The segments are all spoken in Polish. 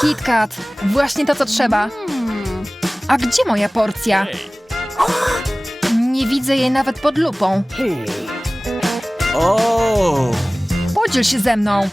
KitKat, właśnie to, co trzeba. A gdzie moja porcja? Nie widzę jej nawet pod lupą. Podziel się ze mną.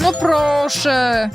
No proszę.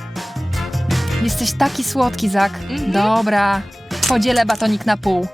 Jesteś taki słodki, Zak. Dobra, podzielę batonik na pół.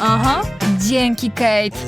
Aha. Dzięki, Kate.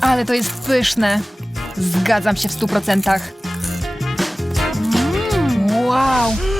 Ale to jest pyszne. Zgadzam się w stu procentach.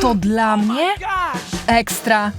To dla mnie? Ekstra.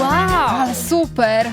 Wow. Ale super.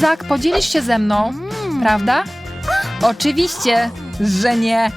Zak, podzielisz się ze mną, prawda? Oczywiście, że nie.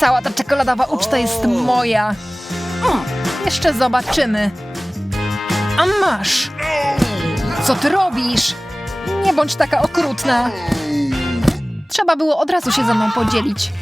Cała ta czekoladowa uczta jest moja. Jeszcze zobaczymy. A masz. Co ty robisz? Nie bądź taka okrutna. Trzeba było od razu się ze mną podzielić.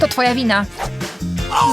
To twoja wina.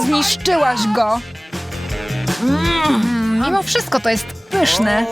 Zniszczyłaś go. Mm, mimo wszystko to jest pyszne.